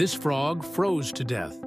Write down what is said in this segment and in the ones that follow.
This frog froze to death,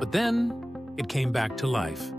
but then it came back to life.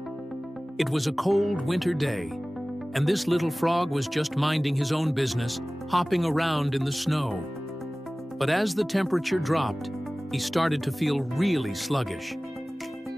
It was a cold winter day, and this little frog was just minding his own business, hopping around in the snow. But as the temperature dropped, he started to feel really sluggish.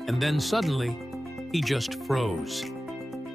And then suddenly, he just froze.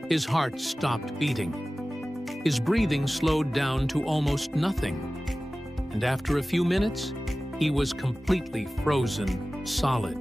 His heart stopped beating. His breathing slowed down to almost nothing. And after a few minutes, he was completely frozen solid.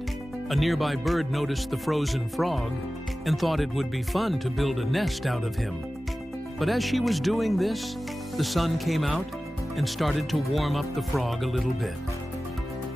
A nearby bird noticed the frozen frog and thought it would be fun to build a nest out of him. But as she was doing this, the sun came out and started to warm up the frog a little bit.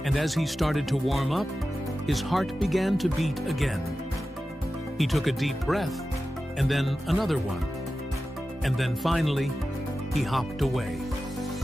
And as he started to warm up, his heart began to beat again. He took a deep breath, and then another one. And then finally, he hopped away,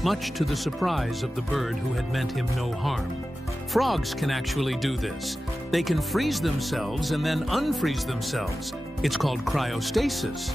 much to the surprise of the bird who had meant him no harm. Frogs can actually do this. They can freeze themselves and then unfreeze themselves. It's called cryostasis.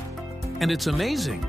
And it's amazing